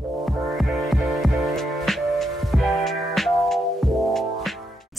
Bye.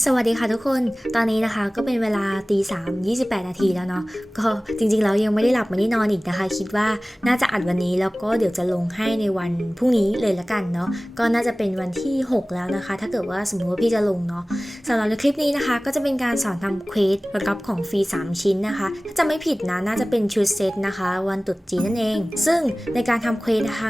สวัสดีค่ะทุกคน ตอนนี้นะคะก็เป็นเวลาตีสามยี่สิบแปดนาทีแล้วเนาะ ก็จริงๆแล้วยังไม่ได้หลับไม่ได้นอนอีกนะคะ คิดว่าน่าจะอัดวันนี้แล้วก็เดี๋ยวจะลงให้ในวันพรุ่งนี้เลยละกันเนาะ ก็น่าจะเป็นวันที่ 6 แล้วนะคะ ถ้าเกิดว่าสมมติว่าพี่จะลงเนาะสำหรับในคลิปนี้นะคะ ก็จะเป็นการสอนทำเควสรับของฟรี 3 ชิ้นนะคะ ถ้าจะไม่ผิดนะน่าจะเป็นชุดเซตนะคะ วันตรุษจีนนั่นเอง ซึ่งในการทำเควสนะคะ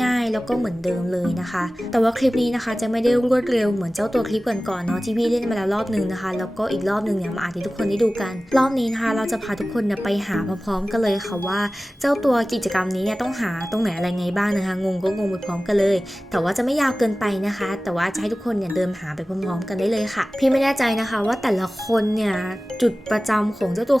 ง่าย ๆ แล้วก็เหมือนเดิมเลยนะคะ แต่ว่าคลิปนี้นะคะจะไม่ได้รวดเร็วเหมือนเจ้าตัวคลิปก่อนๆเนาะที่พี่เล่นมาแล้วรอบหนึ่งนะคะ แล้วก็อีกรอบหนึ่งเนี่ยมาอ่านให้ทุกคนได้ดูกัน รอบนี้นะคะ เราจะพาทุกคนไปหาพร้อมๆกันเลยค่ะว่า เจ้าตัวกิจกรรมนี้เนี่ยต้องหาตรงไหนอะไรไงบ้างนะคะ งงก็งงไปพร้อมกันเลย แต่ว่าจะไม่ยาวเกินไปนะคะ แต่ว่าจะให้ทุกคนเนี่ยเดินหาไปพร้อมๆ กันได้เลยค่ะ พี่ไม่แน่ใจนะคะว่าแต่ละคนเนี่ยจุดประจำของเจ้าตัว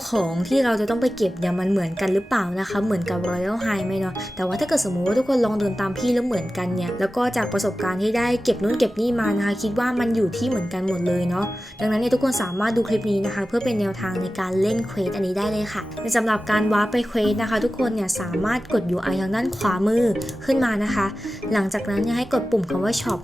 ของที่เราจะต้องไปเก็บเนี่ยมันเหมือนกันหรือเปล่านะคะ เหมือนกับ Royal High ไหมเนาะแต่ว่าถ้าเกิดสมมุติว่าทุกคนลองเดินตามพี่แล้วเหมือนกันเนี่ยแล้วก็จากประสบการณ์ที่ได้เก็บนู่นเก็บนี่มานะคะ คิดว่ามันอยู่ที่เหมือนกันหมดเลยเนาะดังนั้นเนี่ยทุกคนสามารถดูคลิปนี้นะคะ เพื่อเป็นแนวทางในการเล่นเควสอันนี้ได้เลยค่ะในสำหรับการวาร์ปไปเควสนะคะ ทุกคนเนี่ยสามารถกด UI ทางด้านขวามือขึ้นมานะคะ หลังจากนั้นเนี่ยให้กดปุ่มคำว่า shop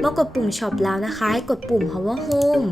เมื่อกดปุ่ม shop แล้วนะคะ ให้กดปุ่มคำว่า home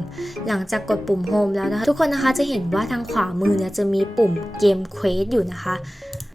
หลังจากกดปุ่ม home แล้วนะคะ ทุกคนนะคะจะเห็นว่าทางขวามือเนี่ยจะมีปุ่มเกมเควสอยู่นะคะ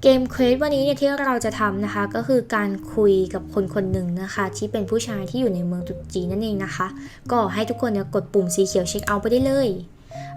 เกมเควสวันนี้เนี่ยที่เราจะทำนะคะ ก็คือการคุยกับคนคนหนึ่งนะคะ ที่เป็นผู้ชายที่อยู่ในเมืองตุจีนั่นเองนะคะ ก็ให้ทุกคนเนี่ยกดปุ่มสีเขียวเช็คเอาท์ไปได้เลย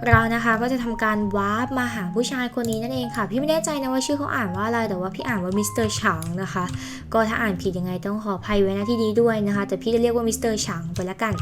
เรานะคะก็จะทำการวาร์ปมาหาผู้ชายคนนี้นั่นเองค่ะ พี่ไม่แน่ใจนะว่าชื่อเขาอ่านว่าอะไรแต่ว่าพี่อ่านว่ามิสเตอร์ฉางนะคะ ก็ถ้าอ่านผิดยังไงต้องขออภัยไว้ณที่นี้ด้วยนะคะ แต่พี่จะเรียกว่ามิสเตอร์ฉางไปละกัน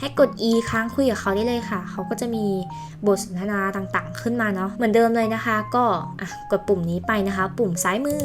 ให้กด E ค้างคุยกับเขาได้เลยค่ะ เขาก็จะมีบทสนทนาต่างๆ ขึ้นมาเนาะเหมือนเดิมเลยนะคะ ก็ะกดปุ่มนี้ไปนะคะ ปุ่มซ้ายมือ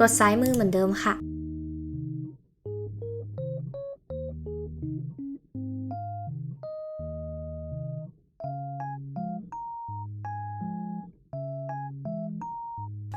กดซ้ายมือเหมือนเดิมค่ะ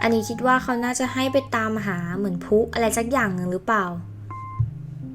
อันนี้คิดว่าเขาน่าจะให้ไปตามหาเหมือนพุอะไรสักอย่างหนึ่งหรือเปล่า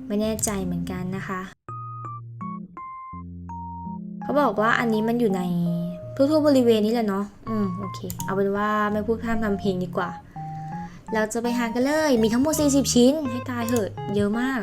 ไม่แน่ใจเหมือนกันนะคะ เขาบอกว่าอันนี้มันอยู่ในทั่วๆบริเวณนี้แหละเนาะ อืม โอเค เอาเป็นว่าไม่พูดพร่ำทำเพลงดีกว่า เราจะไปหากันเลย มีทั้งหมด 40 ชิ้น ให้ตายเถอะ เยอะมาก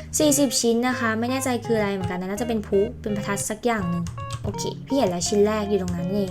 40 ชิ้นนะคะ ไม่แน่ใจคืออะไรเหมือนกันนะ น่าจะเป็นพลุเป็นประทัดสักอย่างหนึ่ง โอเค พี่เห็นแล้วชิ้นแรกอยู่ตรงนั้นนี่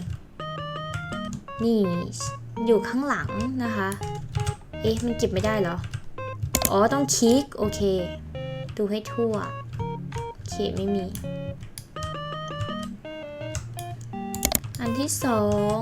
นี่ อยู่ข้างหลังนะคะ เอ๊ะ มันเก็บไม่ได้เหรอ อ๋อ ต้องคลิก โอเค ดูให้ทั่ว โอเค ไม่มี อันที่สอง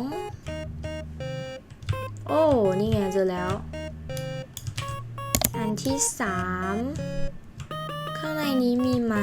โอ้ นี่ไงเจอแล้ว อันที่สาม ข้างในนี้มีไหม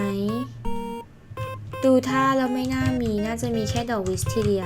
ดูท่าแล้วไม่น่ามี น่าจะมีแค่ดอกวิสเรีย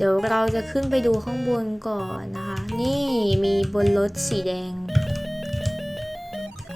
เดี๋ยวเราจะขึ้นไปดูข้างบนก่อนนะคะ นี่มีบนรถสีแดง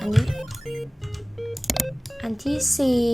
อันนี้ อันที่สี่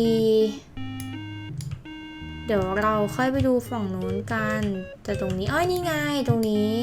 เดี๋ยวเราค่อยไปดูฝั่งนู้นกัน แต่ตรงนี้อ้อยนี่ไงตรงนี้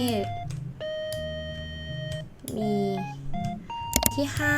มีที่ห้า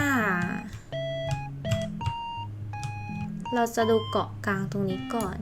เราจะดูเกาะกลางตรงนี้ก่อน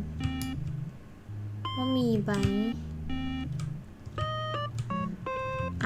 ว่ามีไหม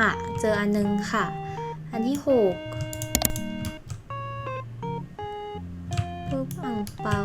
อะ เจออันนึงค่ะ อันที่หกรูปอ่างเปา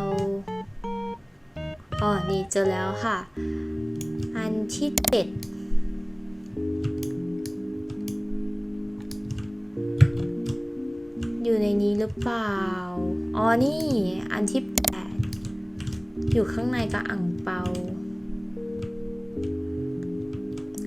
อ๋อ นี่เจอแล้วค่ะ อันที่เจ็ดอยู่ในนี้หรือเปล่า อ๋อ นี่ อันที่แปดอยู่ข้างในกับอ่างเปา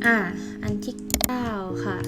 อะอันที่ ก้าค่ะ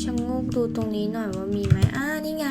ชะงกดูตรงนี้หน่อยว่ามีไหมอ่านี่ไง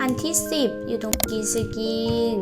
อันที่ 10 อยู่ตรงกีสกีน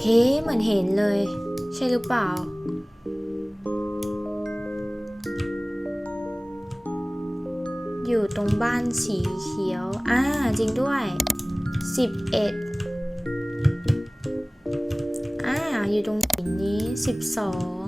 เฮ้เหมือนเห็นเลย ใช่หรือเปล่า อยู่ตรงบ้านสีเขียว อ่า จริงด้วย 11 อยู่ตรงหินนี้สิบสอง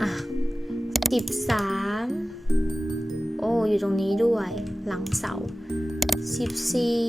อะสิบสามโอ้ อยู่ตรงนี้ด้วย หลังเสาสิบสี่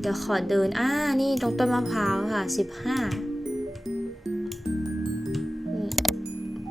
เดี๋ยวขอเดิน อ่า นี่ตรงต้นมะพร้าวค่ะสิบห้า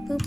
ปึ๊บ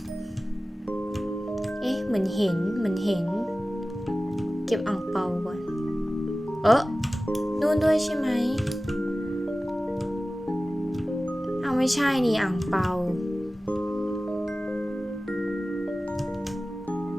เอ๊ะเหมือนเห็น เหมือนเห็น เก็บอ่างเปาก่อน เออนู่นด้วยใช่ไหมเอาไม่ใช่นี่อ่างเปา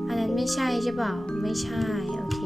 อันนั้นไม่ใช่ใช่เปล่า ไม่ใช่ โอเค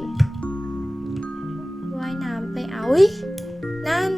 ว่ายน้ำไปเอาอุ๊ยนั่น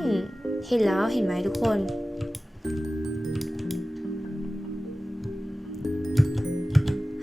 เห็นแล้วเห็นไหมทุกคน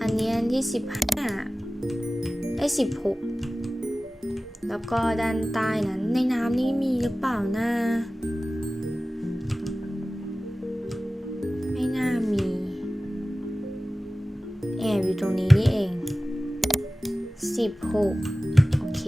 อันนี้อันที่สิบห้าไอ้สิบหก แล้วก็ด้านใต้นั้นในน้ำนี่มีหรือเปล่านะไม่น่ามีแอบอยู่ตรงนี้นี่เองสิบหกโอเค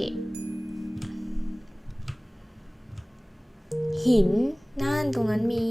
หินนั่นตรงนั้นมี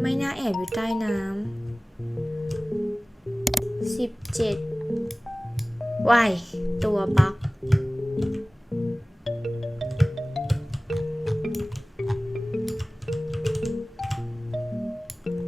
ไม่น่าแอบอยู่ใต้น้ำสิบเจ็ด วายตัวบัก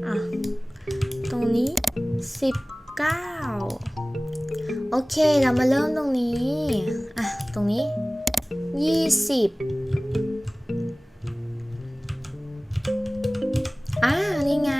อะตรงนี้สิบเก้าโอเค เรามาเริ่มตรงนี้ อะ ตรงนี้ยี่สิบอ่า นี่ไง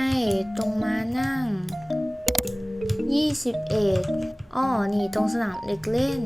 ตรงมานั่ง 21 อ้อนี่ตรงสนามเด็กเล่น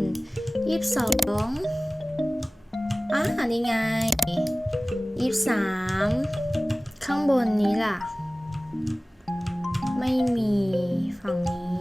22อ่านี่ไง23ข้างบนนี้ล่ะ ไม่มีฝั่งนี้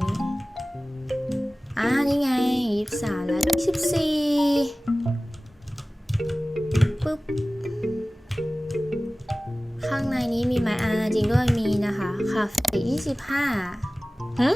อ่านี่ไง23แล้ว24ปึ๊บ ข้างในนี้มีไหมอ่าจริงด้วยมีนะคะคาเฟ่25ฮึ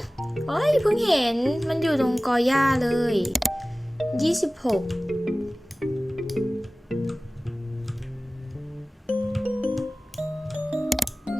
เฮ้ยเพิ่งเห็นมันอยู่ตรงกอหญ้าเลย 26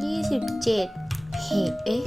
27เหตุเอ๊ะ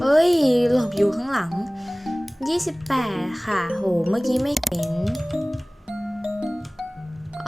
เอ้ยหลบอยู่ข้างหลัง 28 ค่ะ โห เมื่อกี้ไม่เห็น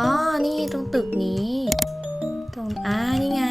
อ๋อ นี่ตรงตึกนี้ ตรง อ่า นี่ไง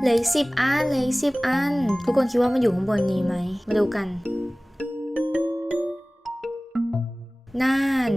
เหลืออีกสิบอันเหลืออีกสิบอัน ทุกคนคิดว่ามันอยู่ข้างบนนี้ไหม มาดูกัน นั่น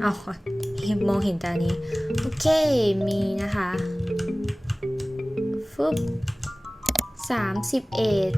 เอาเห็นมองเห็นตานี้ โอเค มีนะคะ ฟึบสามสิบเอ็ด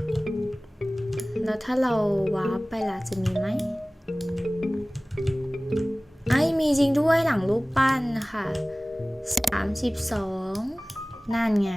แล้วถ้าเราวาร์ปไปล่ะจะมีไหมไอ้มีจริงด้วยหลังรูปปั้นนะคะสามสิบสองนั่นไง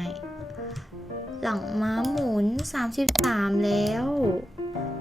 หลังม้าหมุน 33 แล้ว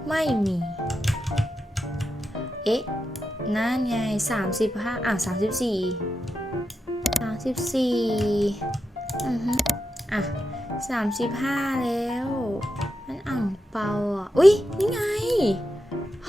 ไม่มี เอ๊ะนั่นไง35 อะ 34 34 อือฮึอะ 35 แล้ว มันอ่างเปาอะ อุ๊ยนี่ไง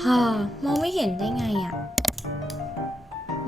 ฮ่ามองไม่เห็นได้ไงอะ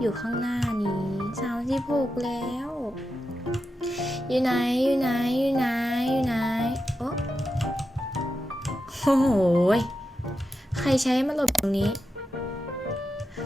อยู่ข้างหน้านี้36แล้ว อยู่ไหน อยู่ไหน อยู่ไหน อยู่ไหน โอ้โห ใครใช้มาหลบตรงนี้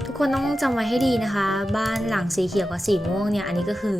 ทุกคนต้องจำไว้ให้ดีนะคะ บ้านหลังสีเขียวกับสีม่วงเนี่ย อันนี้ก็คือ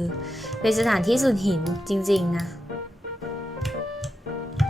เป็นสถานที่สุดหินจริง ๆ นะ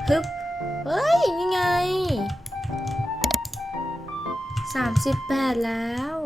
ฮึบ เฮ้ย ยังไง 38 แล้ว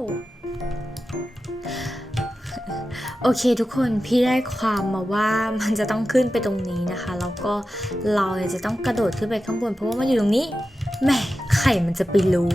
โอเคทุกคนพี่ได้ความมาว่ามันจะต้องขึ้นไปตรงนี้นะคะ แล้วก็เราเนี่ยจะต้องกระโดดขึ้นไปข้างบน เพราะว่ามันอยู่ตรงนี้แหม่ไข่มันจะไปรู้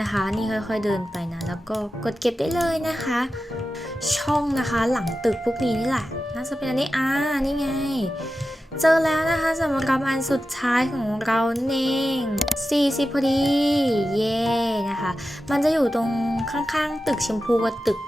นะคะ นี่ค่อยๆเดินไปนะ แล้วก็กดเก็บได้เลยนะคะ ช่องนะคะหลังตึกพวกนี้นี่แหละน่าจะเป็นอันนี้อ่านี่ไง เจอแล้วนะคะสำหรับอันสุดท้ายของเรานั่นเอง40พอดี เย่นะคะ มันจะอยู่ตรงข้างๆ ตึกชมพูกับตึก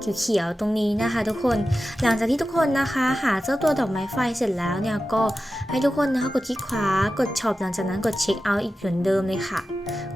เขียวๆตรงนี้นะคะ ทุกคนหลังจากที่ทุกคนนะคะ หาเจ้าตัวดอกไม้ไฟเสร็จแล้วเนี่ยก็ให้ทุกคนนะคะกดคลิกขวากดช็อปหลังจากนั้นกดเช็คเอาท์อีกเหมือนเดิมเลยค่ะ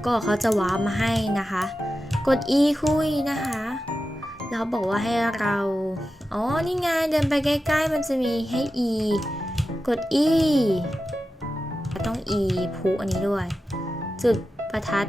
ก็เขาจะว้ามาให้นะคะ กด e คุยนะคะแล้วบอกว่าให้เราอ๋อนี่ไงเดินไปใกล้ๆ มันจะมีให้ e กด e ต้อง e พูอันนี้ด้วย จุดประทัด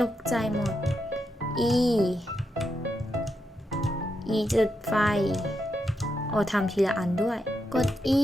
ตกใจหมด e e จุดไฟโอ้ทำทีละอันด้วย กด e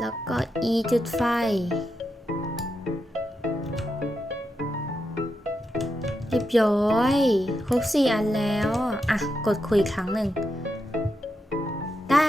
แล้วก็ e จุดไฟ เรียบร้อย ครบสี่อันแล้ว อะ กดคุยครั้งหนึ่ง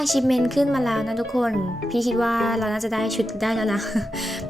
ได้ชิมเมนขึ้นมาแล้วนะทุกคน พี่คิดว่าเราน่าจะได้ชุดได้แล้วนะ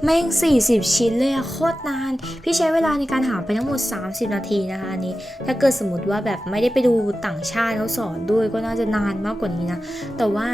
แม่ง 40 ชิ้นเลยอะโคตรนาน พี่ใช้เวลาในการหาไปทั้งหมด 30 นาทีนะคะอันนี้ ถ้าเกิดสมมติว่าแบบไม่ได้ไปดูต่างชาติเขาสอนด้วยก็น่าจะนานมากกว่านี้นะ แต่ว่า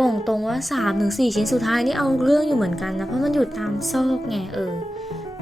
บอกตรงว่า 3-4 ชิ้นสุดท้ายนี่เอาเรื่องอยู่เหมือนกันนะ เพราะมันอยู่ตามซอกไงเออ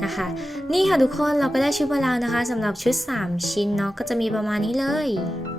นะคะนี่ค่ะทุกคนเราก็ได้ชุดมาแล้วนะคะสำหรับชุด 3 ชิ้นเนาะก็จะมีประมาณนี้เลย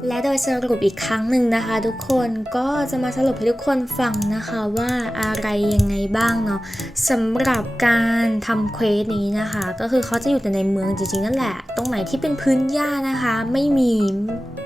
และโดยสรุปอีกครั้งหนึ่งนะคะ ทุกคนก็จะมาสรุปให้ทุกคนฟังนะคะว่าอะไรยังไงบ้างเนาะสำหรับการทำเควสนี้นะคะ ก็คือเขาจะอยู่แต่ในเมืองจริงๆนั่นแหละ ตรงไหนที่เป็นพื้นหญ้านะคะ ไม่มี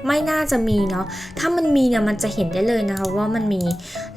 ไม่น่าจะมีเนาะถ้ามันมีเนี่ยมันจะเห็นได้เลยนะคะว่ามันมี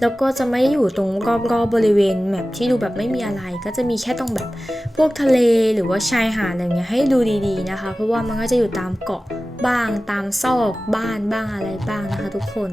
แล้วก็จะไม่อยู่ตรงรอบๆบบริเวณแมปที่ดูแบบไม่มีอะไร ก็จะมีแค่ตรงแบบพวกทะเลหรือว่าชายหาดอะไรเงี้ยให้ดูดีๆนะคะ เพราะว่ามันก็จะอยู่ตามเกาะ บ้าง ตามซอกบ้านบ้างอะไรบ้างนะคะ ทุกคน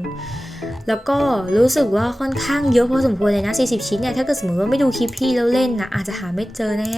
แล้วก็รู้สึกว่าค่อนข้างเยอะพอสมควรเลยนะ 40 ชิ้นเนี่ยถ้าเกิดสมมติว่าไม่ดูคลิปพี่แล้วเล่นนะอาจจะหาไม่เจอแน่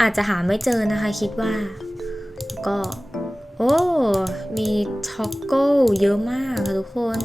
อาจจะหาไม่เจอนะคะคิดว่าก็โอ้ มีช็อกโก้เยอะมากค่ะทุกคน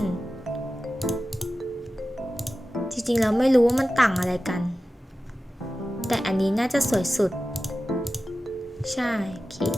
จริงๆแล้วไม่รู้ว่ามันต่างอะไรกัน แต่อันนี้น่าจะสวยสุด ใช่คิด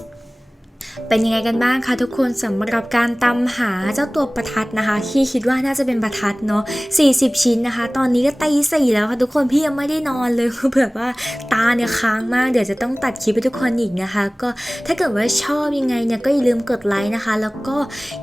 เป็นยังไงกันบ้างคะทุกคนสำหรับการตามหาเจ้าตัวประทัดนะคะ ที่คิดว่าน่าจะเป็นประทัดเนาะ40 ชิ้นนะคะ ตอนนี้ก็ตีสี่แล้วค่ะทุกคนพี่ยังไม่ได้นอนเลยเผื่อว่าตาเนี่ยค้างมากเดี๋ยวจะต้องตัดคลิปให้ทุกคนอีกนะคะ ก็ถ้าเกิดว่าชอบยังไงเนี่ยก็อย่าลืมกดไลค์นะคะ แล้วก็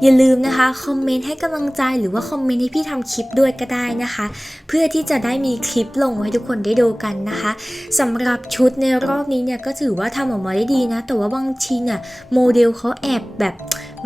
อย่าลืมนะคะคอมเมนต์ให้กำลังใจหรือว่าคอมเมนต์ให้พี่ทำคลิปด้วยก็ได้นะคะ เพื่อที่จะได้มีคลิปลงให้ทุกคนได้ดูกันนะคะสำหรับชุดในรอบนี้เนี่ยก็ถือว่าทำออกมาได้ดีนะ แต่ว่าบางทีเนี่ยโมเดลเขาแอบแบบ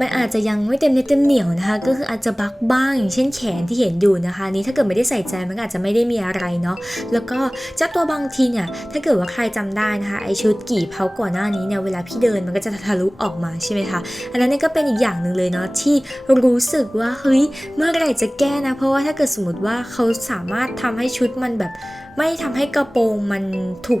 มันอาจจะยังไม่เต็มเน็ตเต็มเหนียวนะคะ ก็คืออาจจะบักบ้างอย่างเช่นแขนที่เห็นอยู่นะคะ นี้ถ้าเกิดไม่ได้ใส่ใจมันก็อาจจะไม่ได้มีอะไรเนาะแล้วก็เจ้าตัวบางทีเนี่ยถ้าเกิดว่าใครจำได้นะคะไอชุดกี่เผาก่อนหน้านี้เนี่ยเวลาพี่เดินมันก็จะทะลุออกมาใช่ไหมคะอันนั้นนี่ก็เป็นอีกอย่างหนึ่งเลยเนาะที่รู้สึกว่าเฮ้ยเมื่อไหร่จะแก้นะ เพราะว่าถ้าเกิดสมมติว่าเขาสามารถทำให้ชุดมันแบบไม่ทำให้กระโปรงมันถูก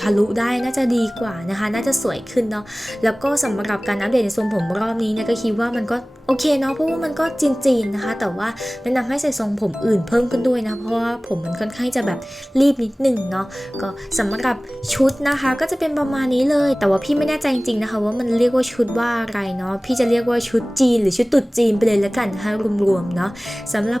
ทะลุได้น่าจะดีกว่านะคะ น่าจะสวยขึ้นเนาะแล้วก็สำหรับการอัปเดตในทรงผมรอบนี้เนี่ยก็คิดว่ามันก็โอเคเนาะเพราะว่ามันก็จีนๆนะคะ แต่ว่าแนะนำให้ใส่ทรงผมอื่นเพิ่มขึ้นด้วยนะ เพราะว่าผมมันค่อนข้างจะแบบรีบนิดหนึ่งเนาะก็สำหรับชุดนะคะ ก็จะเป็นประมาณนี้เลย แต่ว่าพี่ไม่แน่ใจจริงๆนะคะ ว่ามันเรียกว่าชุดว่าอะไรเนาะพี่จะเรียกว่าชุดจีน หรือชุดตุดจีนไปเลยแล้วกันนะคะรวมๆเนาะสำหรับ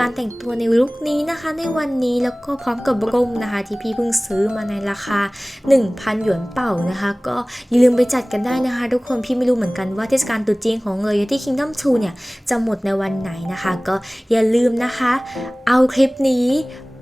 การแต่งตัวในลุคนี้นะคะ ในวันนี้แล้วก็พร้อมกับร่มนะคะ ที่พี่เพิ่งซื้อมาในราคา 1,000 หยวนเป่านะคะ ก็อย่าลืมไปจัดกันได้นะคะ ทุกคนพี่ไม่รู้เหมือนกันว่าเทศกาลตรุษจีนของเลยที่ Kingdom 2เนี่ยจะหมดในวันไหนนะคะ ก็อย่าลืมนะคะ เอาคลิปนี้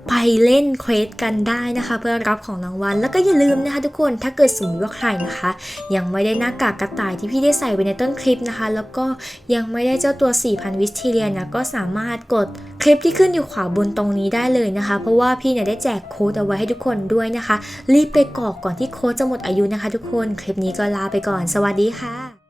ไปเล่นเควสกันได้นะคะ เพื่อรับของรางวัล แล้วก็อย่าลืมนะคะ ทุกคนถ้าเกิดสมมติว่าใครนะคะ ยังไม่ได้หน้ากากกระต่ายที่พี่ได้ใส่ไว้ในต้นคลิปนะคะ แล้วก็ยังไม่ได้เจ้าตัว 4,000 วิสทีเรียนนะก็สามารถกดคลิปที่ขึ้นอยู่ขวาบนตรงนี้ได้เลยนะคะ เพราะว่าพี่เนี่ยได้แจกโค้ดเอาไว้ให้ทุกคนด้วยนะคะ รีบไปกรอกก่อนที่โค้ดจะหมดอายุนะคะ ทุกคนคลิปนี้ก็ลาไปก่อน สวัสดีค่ะ